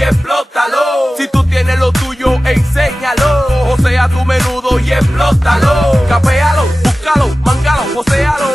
y explótalo. Si tú tienes lo tuyo, enséñalo. Josea tu menudo y explótalo. Capealo, búscalo, mangalo, joséalo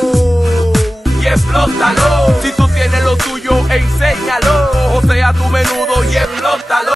y explótalo. Si tú tienes lo tuyo, enséñalo. Josea tu menudo y explótalo.